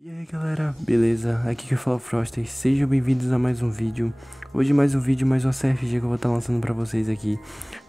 E aí galera, beleza? Aqui que fala o Froster, sejam bem-vindos a mais um vídeo Hoje mais um vídeo, mais uma CFG que eu vou estar tá lançando pra vocês aqui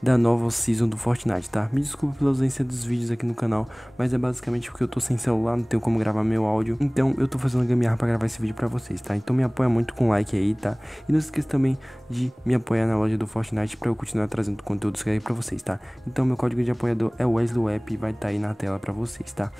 Da nova season do Fortnite, tá? Me desculpe pela ausência dos vídeos aqui no canal Mas é basicamente porque eu tô sem celular, não tenho como gravar meu áudio Então eu tô fazendo gambiarra pra gravar esse vídeo pra vocês, tá? Então me apoia muito com like aí, tá? E não se esqueça também de me apoiar na loja do Fortnite pra eu continuar trazendo conteúdos aí pra vocês, tá? Então meu código de apoiador é App e vai estar tá aí na tela pra vocês, tá?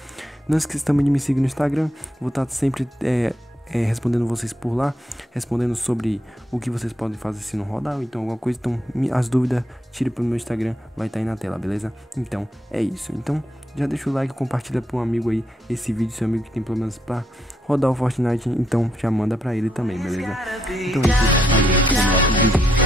Não se esqueça também de me seguir no Instagram Vou estar tá sempre é, é, respondendo vocês por lá, respondendo sobre o que vocês podem fazer se não rodar, então alguma coisa. Então, as dúvidas, tire pelo meu Instagram, vai estar tá aí na tela, beleza? Então, é isso. Então, já deixa o like, compartilha para um amigo aí esse vídeo, seu amigo que tem problemas para rodar o Fortnite, então já manda para ele também, beleza? Então é isso, pro.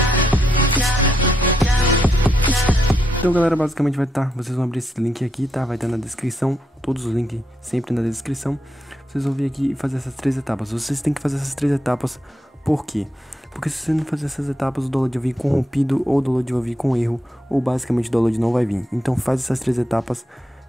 Então galera, basicamente vai estar, tá, vocês vão abrir esse link aqui, tá? Vai estar tá na descrição, todos os links sempre na descrição. Vocês vão vir aqui e fazer essas três etapas. Vocês têm que fazer essas três etapas, por quê? Porque se você não fazer essas etapas, o download vai vir corrompido, ou o download vai vir com erro, ou basicamente o download não vai vir. Então faz essas três etapas,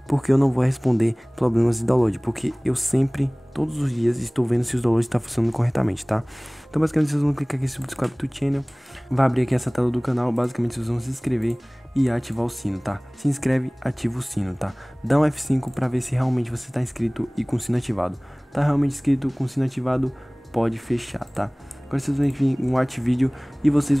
porque eu não vou responder problemas de download, porque eu sempre, todos os dias, estou vendo se os downloads estão tá funcionando corretamente, tá? Então basicamente vocês vão clicar aqui em subscribe to channel, vai abrir aqui essa tela do canal, basicamente vocês vão se inscrever e ativar o sino, tá? Se inscreve, ativa o sino, tá? Dá um F5 para ver se realmente você está inscrito e com o sino ativado. Tá realmente inscrito com o sino ativado, pode fechar, tá? Agora vocês vão vir um art vídeo e vocês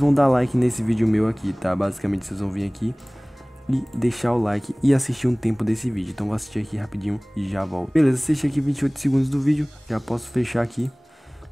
vão dar like nesse vídeo meu aqui, tá? Basicamente vocês vão vir aqui e deixar o like e assistir um tempo desse vídeo. Então vou assistir aqui rapidinho e já volto. Beleza, assisti aqui 28 segundos do vídeo, já posso fechar aqui.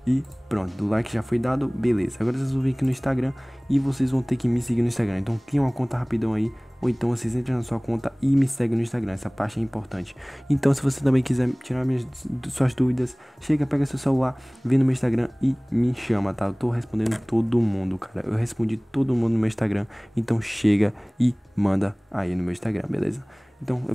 E pronto, o like já foi dado, beleza. Agora vocês vão vir aqui no Instagram e vocês vão ter que me seguir no Instagram. Então cria uma conta rapidão aí, ou então vocês entram na sua conta e me seguem no Instagram. Essa parte é importante. Então se você também quiser tirar minhas, suas dúvidas, chega, pega seu celular, vem no meu Instagram e me chama, tá? Eu tô respondendo todo mundo, cara. Eu respondi todo mundo no meu Instagram. Então chega e manda aí no meu Instagram, beleza? Então eu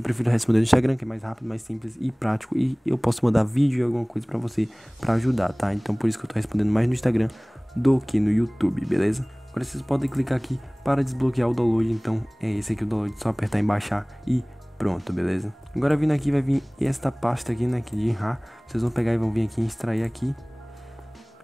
prefiro responder no Instagram, que é mais rápido, mais simples e prático. E eu posso mandar vídeo e alguma coisa pra você pra ajudar, tá? Então por isso que eu tô respondendo mais no Instagram do que no YouTube, beleza? Agora vocês podem clicar aqui para desbloquear o download. Então é esse aqui o download, só apertar em baixar e pronto, beleza? Agora vindo aqui vai vir esta pasta aqui, né, aqui de RAR. Vocês vão pegar e vão vir aqui em extrair aqui.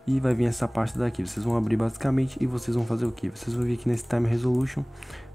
E vai vir essa pasta daqui, vocês vão abrir basicamente e vocês vão fazer o que? Vocês vão vir aqui nesse Time Resolution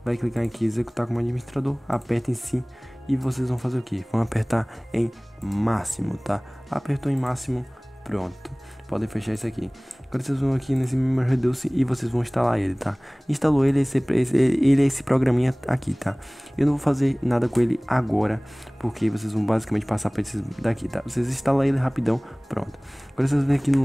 vai clicar aqui executar como administrador, aperta em sim e vocês vão fazer o que? Vão apertar em máximo, tá? Apertou em máximo, pronto. Podem fechar isso aqui. Agora vocês vão aqui nesse Memory Reduce e vocês vão instalar ele, tá? Instalou ele, esse, esse, ele é esse programinha aqui, tá? Eu não vou fazer nada com ele agora, porque vocês vão basicamente passar para esses daqui, tá? Vocês instalam ele rapidão, pronto. Agora vocês vêm aqui no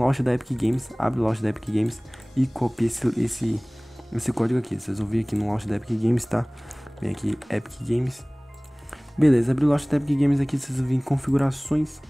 launch da Epic Games, abre o launch da Epic Games e copia esse, esse esse código aqui. Vocês vão vir aqui no launch da Epic Games, tá? Vem aqui Epic Games. Beleza, abrir o launch da Epic Games aqui, vocês vão vir em configurações.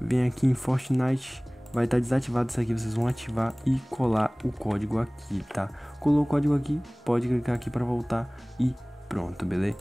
Vem aqui em Fortnite. Vai estar tá desativado isso aqui, vocês vão ativar e colar o código aqui, tá? Colou o código aqui, pode clicar aqui para voltar e pronto, beleza?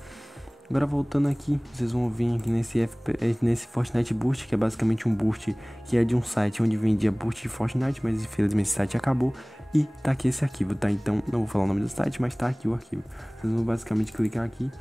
Agora voltando aqui, vocês vão vir aqui nesse, FP, eh, nesse Fortnite Boost, que é basicamente um boost que é de um site onde vendia boost de Fortnite, mas infelizmente esse site acabou. E tá aqui esse arquivo, tá? Então não vou falar o nome do site, mas tá aqui o arquivo. Vocês vão basicamente clicar aqui,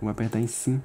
vão apertar em sim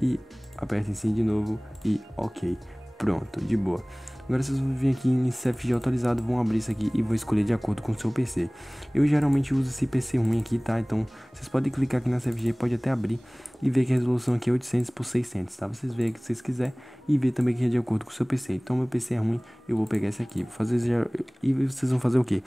e aperta em sim de novo e ok. Pronto, de boa. Agora vocês vão vir aqui em CFG atualizado, vão abrir isso aqui e vou escolher de acordo com o seu PC. Eu geralmente uso esse PC ruim aqui, tá? Então vocês podem clicar aqui na CFG, pode até abrir e ver que a resolução aqui é 800 por 600, tá? Vocês veem que vocês quiserem e ver também que é de acordo com o seu PC. Então meu PC é ruim, eu vou pegar esse aqui. Vou fazer e vocês vão fazer o que?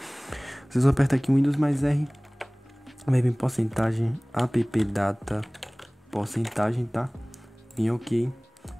Vocês vão apertar aqui Windows mais R, vai vir porcentagem, app data, porcentagem, tá? Vem ok,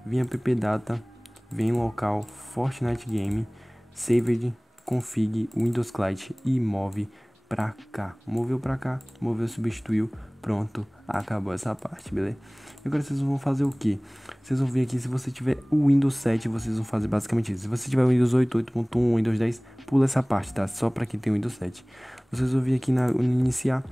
vem app data vem local Fortnite Game, Saved, config, Windows Client e move pra cá. Moveu pra cá, moveu, substituiu, pronto, acabou essa parte, beleza? E agora vocês vão fazer o que? Vocês vão vir aqui, se você tiver o Windows 7, vocês vão fazer basicamente isso. Se você tiver o Windows 8, 8.1, Windows 10, pula essa parte, tá? Só pra quem tem o Windows 7. Vocês vão vir aqui na iniciar,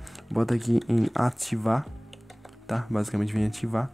bota aqui em ativar, tá? Basicamente vem ativar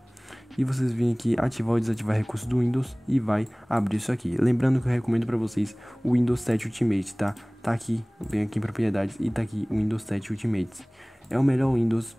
e vocês vêm aqui ativar ou desativar recursos do Windows e vai abrir isso aqui. Lembrando que eu recomendo para vocês o Windows 7 Ultimate, tá? Tá aqui, vem aqui em propriedades e tá aqui o Windows 7 Ultimate. É o melhor Windows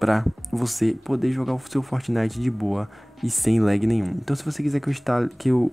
para você poder jogar o seu Fortnite de boa e sem lag nenhum. Então se você quiser que eu instale, que eu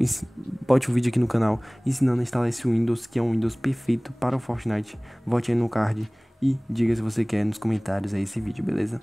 bote um vídeo aqui no canal ensinando a instalar esse Windows, que é um Windows perfeito para o Fortnite, vote aí no card e diga se você quer nos comentários aí esse vídeo, beleza?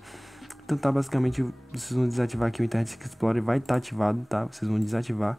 Então tá, basicamente vocês vão desativar aqui o Internet Explorer, vai estar tá ativado, tá? Vocês vão desativar,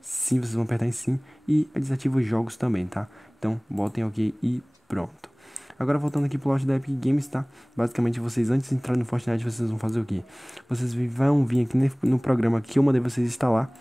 sim, vocês vão apertar em sim e desativa os jogos também, tá? Então botem ok e pronto. Agora voltando aqui pro loja da Epic Games, tá? Basicamente vocês antes de entrar no Fortnite, vocês vão fazer o quê? Vocês vão vir aqui no programa que eu mandei vocês instalar.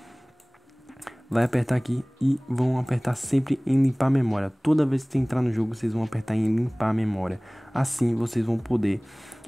Vai apertar aqui e vão apertar sempre em limpar a memória. Toda vez que você entrar no jogo, vocês vão apertar em limpar a memória. Assim vocês vão poder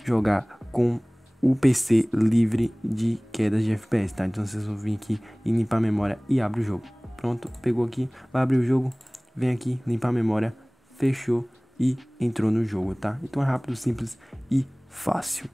jogar com o PC livre de quedas de FPS, tá? Então vocês vão vir aqui e limpar a memória e abre o jogo. Pronto, pegou aqui, vai abrir o jogo, vem aqui, limpar a memória, fechou e entrou no jogo, tá? Então é rápido, simples e fácil.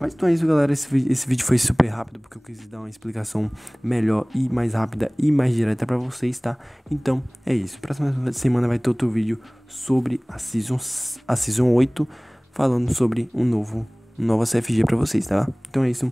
Mas então é isso, galera. Esse, esse vídeo foi super rápido porque eu quis dar uma explicação melhor e mais rápida e mais direta para vocês, tá? Então é isso. Próxima semana vai ter outro vídeo sobre a Season, a season 8, falando sobre um novo nova CFG para vocês, tá? Então é isso.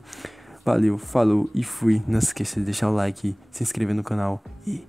Valeu, falou e fui. Não se esqueça de deixar o like, se inscrever no canal e.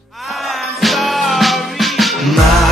and me